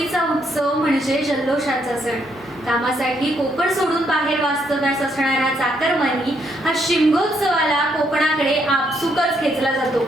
होळीचा उत्सव म्हणजे जल्लोषाचा सण. कामासाठी कोकण सोडून बाहेर वास्तव्यास असणाऱ्या चाकरमानी हा शिमगोत्सवाला कोकणाकडे आपसुकच खेचला जातो.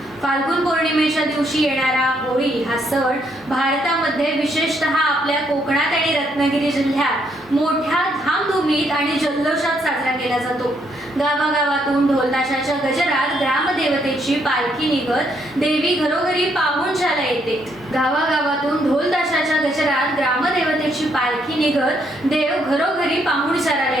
फाल्गुन पौर्णिमेच्या दिवशी येणारा होळी हा सण भारतामध्ये विशेषतः आपल्या कोकणात आणि रत्नागिरी जिल्ह्यात मोठ्या धामधुमीत आणि जल्लोषात साजरा केला जातो. गावागावातून ढोलताशाच्या गजरात ग्रामदेवतेची पालखी निघत देवी घरोघरी पाहुणचाला येते. गावागाव ढोलताशाच्या गजरात ग्रामदेवतेची पालखी निघत देव घरोघरी पाहुणचाराला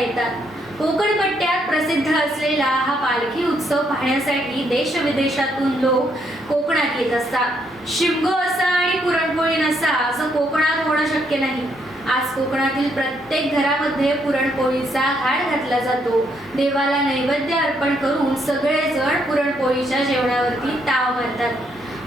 येतात. कोकणपट्ट्यात प्रसिद्ध असलेला हा पालखी उत्सव पाहण्यासाठी देशविदेशातून लोक कोकणात येत असतात. शिमगो असा आणि पुरणपोळी नसा असं कोकणात होणं शक्य नाही. आज कोकणातील प्रत्येक घरामध्ये पुरणपोळीचा घाट घातला जातो. देवाला नैवेद्य अर्पण करून सगळेजण पुरणपोळीच्या जेवणावरती ताव मारतात.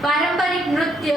पारंपरिक नृत्य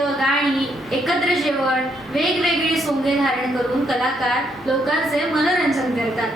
एकत्र जेवण वेगवेगळी सोंगे धारण करून कलाकार लोकांचे मनोरंजन करतात.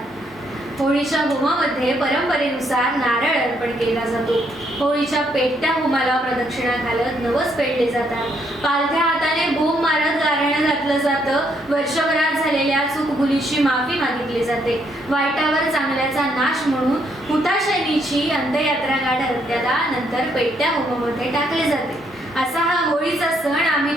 होळीच्या होमामध्ये परंपरेनुसार नारळ अर्पण केला जातो. होळीच्या पेटत्या होमाला प्रदक्षिणा घालत नवस पेटले जातात. पालथ्या हाताने बोम मारत गारणं घातलं जातं. वर्षभरात झालेल्या चूकभुलीची माफी मागितली जाते. वाईटावर चांगल्याचा नाश म्हणून हुताशैनीची अंत्ययात्रा काढत त्याला नंतर पेटत्या होमामध्ये टाकले जाते. असा हा होळीचा सण आम्ही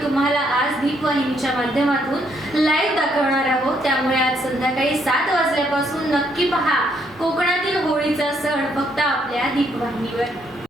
तुम्हाला आज माध्यमातून लाईव्ह दाखवणार आहोत. त्यामुळे आज संध्याकाळी सात वाजल्यापासून नक्की पहा. कोकणातील होळीचा सण फक्त आपल्या दीपवाहिनीवर